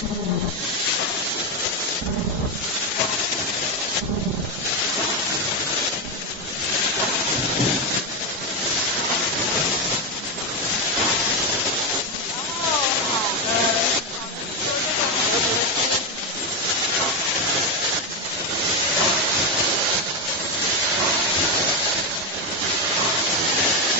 Thank you.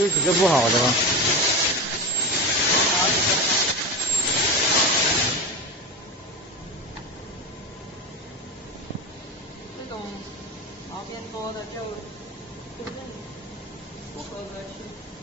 有几个不好的吗？这种毛边多的就就认不合格去。